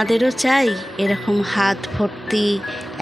তোমাদেরও চাই এরকম হাত ভর্তি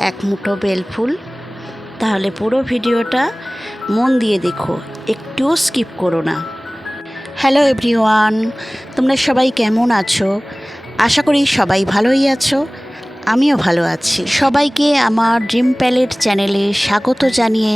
এক মুঠো বেলফুল তাহলে পুরো ভিডিওটা মন দিয়ে দেখো, একটুও স্কিপ করো না। হ্যালো এভরিওয়ান, তোমরা সবাই কেমন আছো? আশা করি সবাই ভালোই আছো। আমিও ভালো আছি। সবাইকে আমার ড্রিম প্যালেট চ্যানেলে স্বাগত জানিয়ে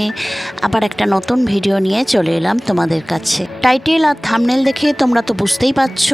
আবার একটা নতুন ভিডিও নিয়ে চলে এলাম তোমাদের কাছে। টাইটেল আর থামনেল দেখে তোমরা তো বুঝতেই পারছ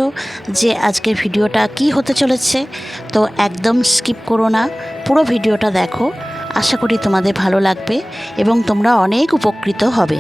যে আজকের ভিডিওটা কি হতে চলেছে। তো একদম স্কিপ করো না, পুরো ভিডিওটা দেখো। আশা করি তোমাদের ভালো লাগবে এবং তোমরা অনেক উপকৃত হবে।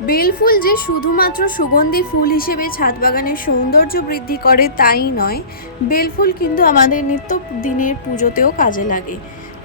বেলফুল যে শুধুমাত্র সুগন্ধি ফুল হিসেবে ছাদ বাগানের সৌন্দর্য বৃদ্ধি করে তাই নয় বেলফুল কিন্তু আমাদের নিত্য দিনের পুজোতেও কাজে লাগে।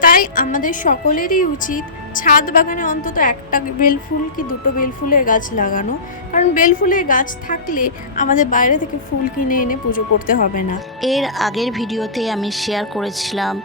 তাই আমাদের সকলেরই উচিত ছাদ বাগানে অন্তত একটা বেলফুল কি দুটো বেলফুলের গাছ লাগানো? কারণ বেলফুলের গাছ থাকলে আমাদের বাইরে থেকে ফুল কিনে এনে পুজো করতে হবে না। এর আগের ভিডিওতে আমি শেয়ার করেছিলাম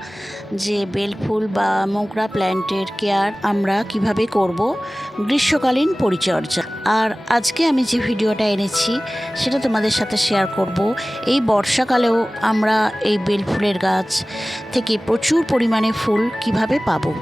যে বেলফুল বা মোগরা প্ল্যান্টের কেয়ার আমরা কীভাবে করব, গ্রীষ্মকালীন পরিচর্যা। আর আজকে আমি যে ভিডিওটা এনেছি, সেটা তোমাদের সাথে শেয়ার করব। এই বর্ষাকালেও আমরা এই বেলফুলের গাছ থেকে প্রচুর পরিমাণে ফুল কীভাবে পাবো।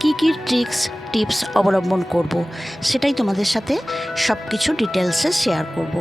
কী কী ট্রিক্স টিপস অবলম্বন করব, সেটাই তোমাদের সাথে সব কিছু ডিটেলসে শেয়ার করব।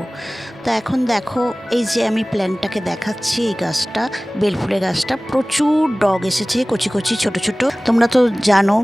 তা এখন দেখো, এই যে আমি প্ল্যানটাকে দেখাচ্ছি, এই গাছটা, বেলফুলের গাছটা, প্রচুর ডগ এসেছে, কচি কচি, ছোট ছোট। তোমরা তো জানো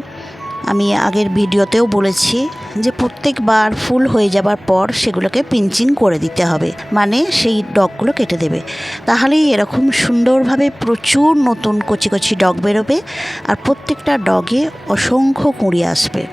আমি আগের ভিডিওতেও বলেছি যে প্রত্যেকবার ফুল হয়ে যাবার পর সেগুলোকে পিঞ্চিং করে দিতে হবে। মানে সেই ডগগুলো কেটে দেবে। তাহলেই এরকম সুন্দরভাবে প্রচুর নতুন কচি কচি ডগ বেরোবে আর প্রত্যেকটা ডগে অসংখ্য কুঁড়ি আসবে।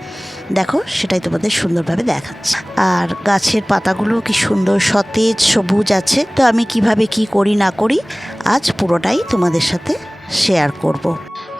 দেখো, সেটাই তোমাদের সুন্দরভাবে দেখাচ্ছে। আর গাছের পাতাগুলো কি সুন্দর সতেজ সবুজ আছে। তো আমি কীভাবে কি করি না করি, আজ পুরোটাই তোমাদের সাথে শেয়ার করব।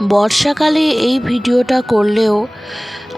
বর্ষাকালে এই ভিডিওটা করলেও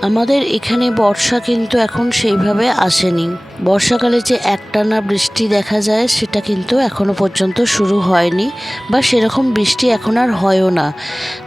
আমাদের এখানে বর্ষা কিন্তু এখন সেইভাবে আসেনি বর্ষাকালে যে একটানা বৃষ্টি দেখা যায়, সেটা কিন্তু এখনও পর্যন্ত শুরু হয়নি বা সেরকম বৃষ্টি এখন আর হয়ও না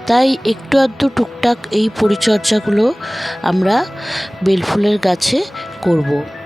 তাই একটু আধটু টুকটাক এই পরিচর্যাগুলো আমরা বেলফুলের গাছে করব।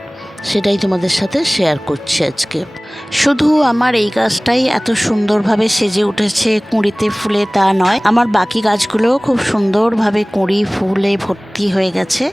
সেটাই তোমাদের সাথে শেয়ার করছি আজকে। শুধু আমার এই গাছটাই এত সুন্দরভাবে সেজে উঠেছে কুঁড়িতে ফুলে তা নয়, আমার বাকি গাছগুলোও খুব সুন্দরভাবে কুঁড়ি ফুলে ভর্তি হয়ে গেছে।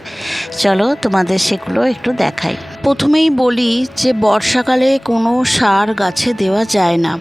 চলো তোমাদের সেগুলো একটু দেখাই। প্রথমেই বলি যে বর্ষাকালে কোনো সার গাছে দেওয়া যায় না।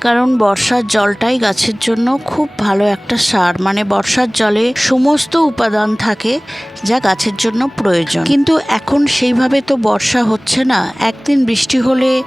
কারণ বর্ষার জলটাই গাছের জন্য খুব ভালো একটা সার। মানে বর্ষার জলে সমস্ত উপাদান থাকে যা গাছের জন্য প্রয়োজন। কিন্তু এখন সেইভাবে তো বর্ষা হচ্ছে না। একদিন বৃষ্টি হলে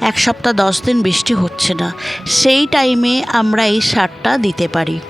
এক সপ্তাহ, দশ দিন বৃষ্টি হচ্ছে না। সেই টাইমে আমরা এই সারটা দিতে পারি।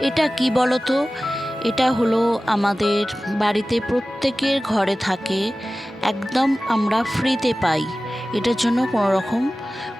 এটা কি বলতো? এটা হলো আমাদের বাড়িতে প্রত্যেকের ঘরে থাকে। একদম আমরা ফ্রিতে পাই। এটার জন্য কোনো রকম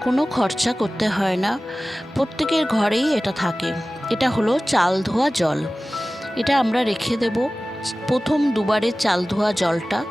কোনো খরচা করতে হয় না। প্রত্যেকের ঘরেই এটা থাকে। এটা হলো চাল ধোয়া জল। এটা আমরা রেখে দেব। প্রথম দুবারে চাল ধোয়া জলটা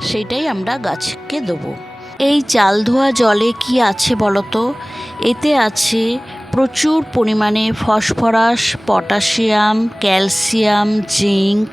সেটাই আমরা গাছকে দেবো। এই চাল ধোয়া জলে কি আছে বলতো? এতে আছে প্রচুর পরিমাণে phosphorus, potassium, calcium, zinc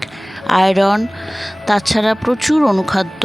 iron, তাছাড়া প্রচুর অনুখাদ্য,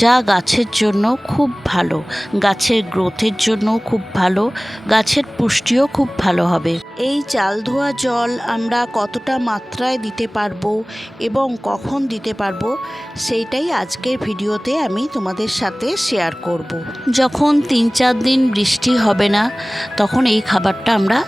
যা গাছের জন্য খুব ভালো, গাছের গ্রোথের জন্য খুব ভালো, গাছের পুষ্টিও খুব ভালো হবে এই চাল ধোয়া জল আমরা কতটা মাত্রায় দিতে পারব এবং কখন দিতে পারব, সেইটাই আজকের ভিডিওতে আমি তোমাদের সাথে শেয়ার করব। যখন তিন চার দিন বৃষ্টি হবে না, তখন এই খাবারটা আমরা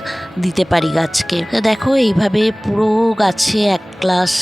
দিতে পারি গাছকে দেখো, এইভাবে পুরো গাছে এক গ্লাস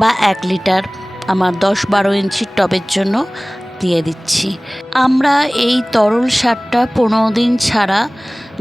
বা এক লিটার আমার দশ বারো ইঞ্চির টবের জন্য দিয়ে দিচ্ছি। আমরা এই তরল সারটা পনেরো দিন ছাড়া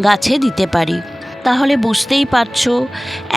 গাছে দিতে পারি। তাহলে বুঝতেই পারছ,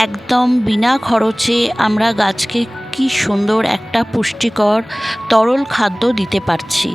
একদম বিনা খরচে আমরা গাছকে কি সুন্দর একটা পুষ্টিকর, তরল খাদ্য দিতে পারছি।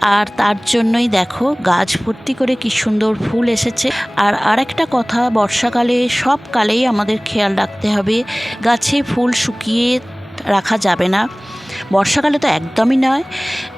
আর তার জন্যই দেখো, গাছ ভর্তি করে কি সুন্দর ফুল এসেছে। আর আরেকটা কথা, বর্ষাকালে সব কালেই আমাদের খেয়াল রাখতে হবে, গাছে ফুল শুকিয়ে রাখা যাবে না। বর্ষাকালে তো একদমই নয়।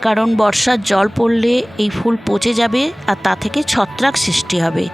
কারণ বর্ষার জল পড়লে এই ফুল পচে যাবে আর তা থেকে ছত্রাক সৃষ্টি হবে।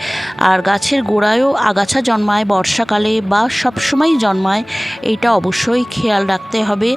আর গাছের গোড়ায়ও আগাছা জন্মায় বর্ষাকালে বা সবসময় জন্মায়, এইটা অবশ্যই খেয়াল রাখতে হবে।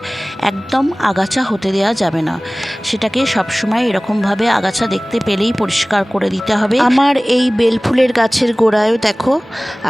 একদম আগাছা হতে দেওয়া যাবে না। সেটাকে সবসময় এরকমভাবে আগাছা দেখতে পেলেই পরিষ্কার করে দিতে হবে। আমার এই বেল ফুলের গাছের গোড়ায়ও দেখো,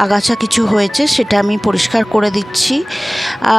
আগাছা কিছু হয়েছে, সেটা আমি পরিষ্কার করে দিচ্ছি।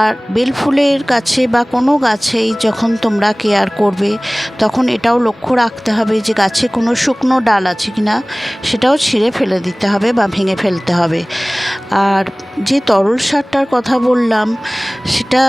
আর বেল ফুলের গাছে বা কোনো গাছেই যখন তোমরা কেয়ার করবে তখন এটাও লক্ষ্য রাখতে হবে যে গাছে কোনো শুকনো ডাল আছে কি না, সেটাও ছিঁড়ে ফেলে দিতে হবে বা ভেঙে ফেলতে হবে। আর যে তরল সারটার কথা বললাম, সেটা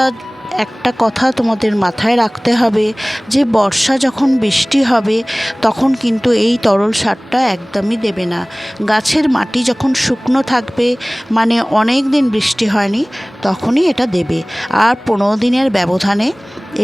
একটা কথা তোমাদের মাথায় রাখতে হবে যে বর্ষা যখন বৃষ্টি হবে, তখন কিন্তু এই তরল সারটা একদমই দেবে না। গাছের মাটি যখন শুকনো থাকবে মানে অনেক দিন বৃষ্টি হয়নি, তখনই এটা দেবে। আর পনেরো দিনের ব্যবধানে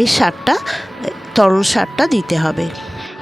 এই সারটা তরল সারটা দিতে হবে।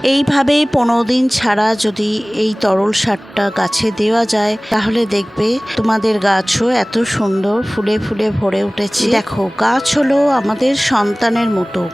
এইভাবে পনেরো দিন ছাড়া যদি এই তরল সারটা গাছে দেওয়া যায়, তাহলে দেখবে তোমাদের গাছও এত সুন্দর ফুলে ফুলে ভরে উঠেছে। দেখো, গাছ হলো আমাদের সন্তানের মতো।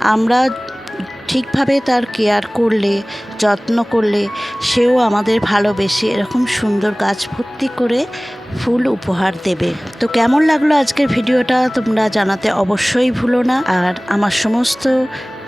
আমরা ঠিকভাবে তার কেয়ার করলে, যত্ন করলে, সেও আমাদের ভালোবেসে এরকম সুন্দর গাছ ভর্তি করে ফুল উপহার দেবে। তো কেমন লাগল আজকের ভিডিওটা তোমরা জানাতে অবশ্যই ভুলো না। আর আমার সমস্ত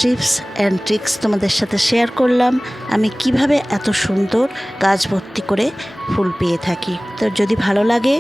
টিপস অ্যান্ড ট্রিক্স তোমাদের সাথে শেয়ার করলাম। আমি কীভাবে এত সুন্দর গাছ ভর্তি করে ফুল পেয়ে থাকি। তো যদি ভালো লাগে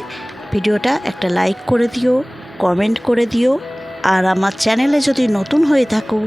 ভিডিওটা একটা লাইক করে দিও, কমেন্ট করে দিও। আর আমার চ্যানেলে যদি নতুন হয়ে থাকো,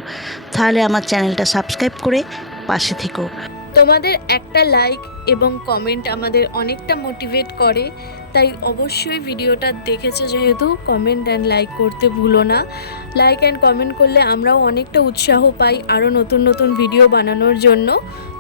তাহলে আমার চ্যানেলটা সাবস্ক্রাইব করে পাশে থেকো। তোমাদের একটা লাইক এবং কমেন্ট আমাদের অনেকটা মোটিভেট করে, তাই অবশ্যই ভিডিওটা দেখেছ যেহেতু, কমেন্ট অ্যান্ড লাইক করতে ভুলো না। লাইক অ্যান্ড কমেন্ট করলে আমরাও অনেকটা উৎসাহ পাই আরও নতুন নতুন ভিডিও বানানোর জন্য।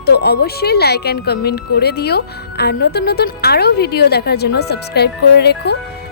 তো অবশ্যই লাইক অ্যান্ড কমেন্ট করে দিও। আর নতুন নতুন আরও ভিডিও দেখার জন্য সাবস্ক্রাইব করে রেখো।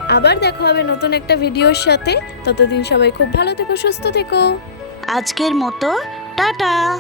আবার দেখা হবে নতুন একটা ভিডিওর সাথে। ততদিন সবাই খুব ভালো থেকো, সুস্থ থেকো। আজকের মতো, টাটা।